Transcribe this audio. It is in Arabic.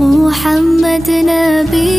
محمد نبي.